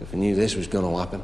if I knew this was going to happen.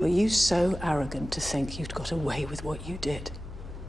Were you so arrogant to think you'd got away with what you did?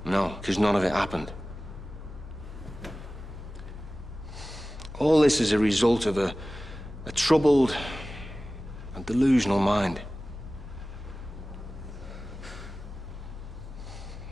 No, because none of it happened. All this is a result of a, a troubled and delusional mind.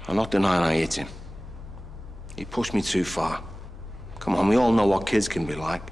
I'm not denying I hit him. He pushed me too far. Come on, we all know what kids can be like.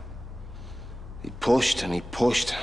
He pushed and he pushed,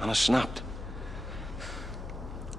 and I snapped.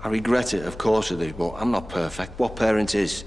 I regret it, of course I do, but I'm not perfect. What parent is?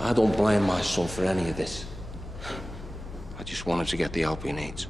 I don't blame my son for any of this. I just wanted to get the help he needs.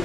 Are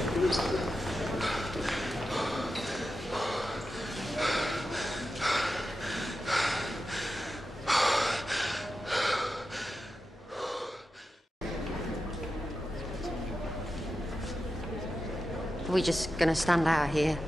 we just gonna stand out here?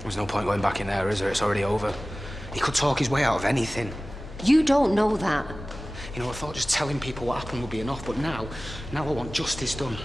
There's no point going back in there, is there? It's already over. He could talk his way out of anything. You don't know that. You know, I thought just telling people what happened would be enough, but now, now I want justice done.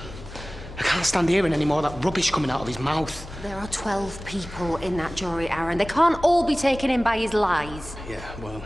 I can't stand hearing any more of that rubbish coming out of his mouth. There are 12 people in that jury, Aaron. They can't all be taken in by his lies. Yeah, well,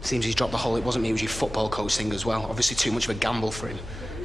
seems he's dropped the whole it wasn't me, it was your football coach thing as well. Obviously too much of a gamble for him.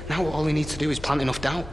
Now all he needs to do is plant enough doubt.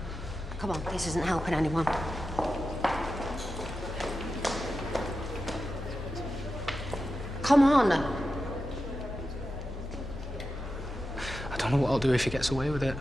Come on, this isn't helping anyone. Come on. I don't know what I'll do if he gets away with it.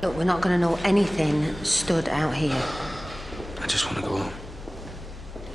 Look, we're not gonna know anything stood out here. I just want to go home.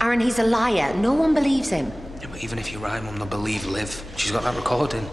Aaron, he's a liar. No one believes him. Yeah, but even if you're right, Mum, they'll believe Liv. She's got that recording.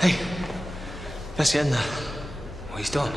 Hey, let's get in there. What he's done.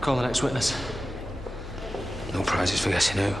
Call the next witness. No prizes for guessing who.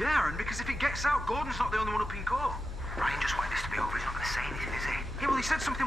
Yeah, Aaron, because if it gets out, Gordon's not the only one up in court. Ryan just wanted this to be over. He's not going to say anything, is he? Yeah,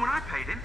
well, he said something when I paid him.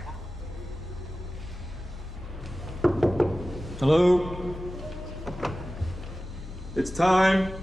Hello? It's time.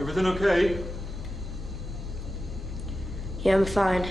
Everything okay? Yeah, I'm fine.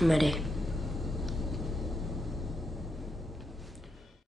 I'm ready.